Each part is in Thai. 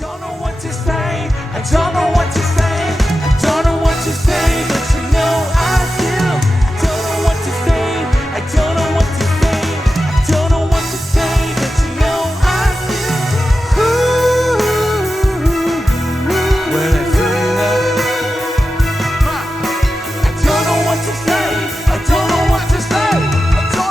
don't know what to say.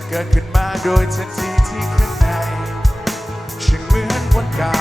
ก็เกิดขึ้นมาโดยทันทีที่ข้างในช่างเหมือนวันเก่า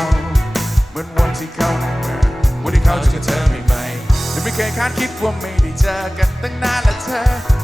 เหมือนวันที่เขาเมือวันที่เขาเจอเธอใหม่ๆแต่ไม่เคยคาดคิดว่าไม่ได้เจอกันตั้งนานและเธอ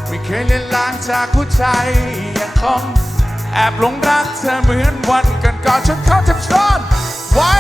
ไม่เคยเลือนลางจากหัวใจยังคงแอบหลงรักเธอเหมือนวันกันก่อนๆจนเข้าจับซ่อนไว้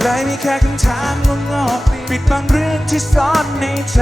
เลยมีแค่คำถามงงๆปิดบังเรื่องที่ซ่อนในใจ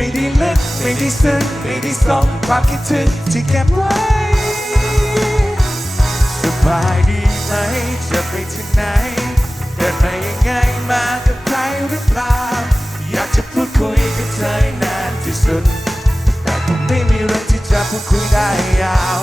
ไม่ได้ลึกไม่ได้ซึ้งไม่ได้ส่งความคิดถึงที่เก็บไว้สบายดีไหมจะไปที่ไหนเดินมายังไงมากับใครหรือเปล่าอยากจะพูดคุยกับเธอนานที่สุด แต่ผมไม่มีเรื่องที่จะพูดคุยได้ยาว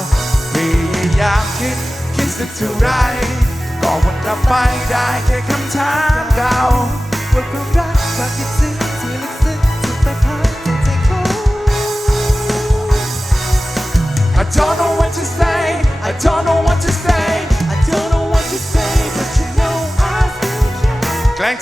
พยายามคิดคิดสักเท่าไรก็วนกลับไปได้แค่คำถามเก่าว่าความรักความคิดถึง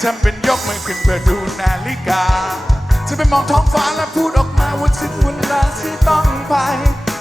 ทำเป็นยกมือขึ้นเพื่อดูนาฬิกาจะไปมองท้องฟ้าและพูดออกมาว่าถึงเวลาที่ต้องไป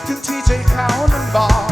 ถึงที่ใจเขานั้นบอก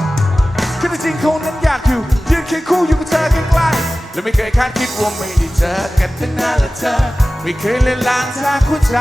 คือจริงเขานั้นอยากอยู่ยืนเคียงคู่อยู่กับเธอใกล้ๆและไม่เคยคาดคิดว่าไม่ได้เจอกันตั้งนานและเธอ ไม่เคยเลือนลางจากหัวใจ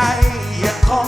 ยังคง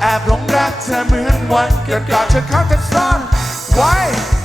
แอบหลงรักเธอเหมือนวันเกิดก่อนเธอเข้าจะซ่อนไว้ไม่ไหว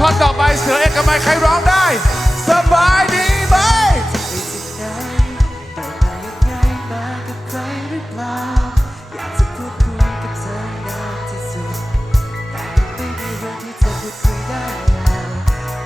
ท่อนต่อไปเสือเอกมัยใครร้องได้ สบายดีไหม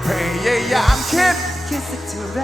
เพยายามคิด คิดสักเท่าไร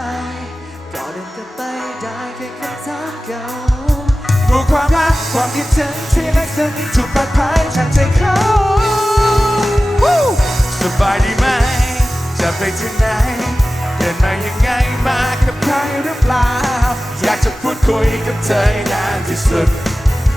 ก็เดินกลับไปได้แค่คำถามเก่ารู้ความรักความคิดถึงที่ลึกซึ้งถูกปัดพายจากใจเขา จะไปที่ไหน เดินมายังไงมากับใครหรือเปล่า อยากจะพูดคุยกับเธอนานที่สุด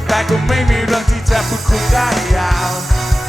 แต่ก็ไม่มีเรื่องที่จะพูดคุยได้ยาว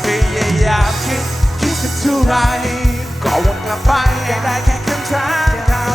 พยายามคิดคิดสักเท่าไรก็วนกลับไปได้แค่คำถามเก่า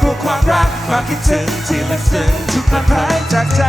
กลัวความรักความคิดถึงที่ลึกซึ้งถูกพัดพากจากใจ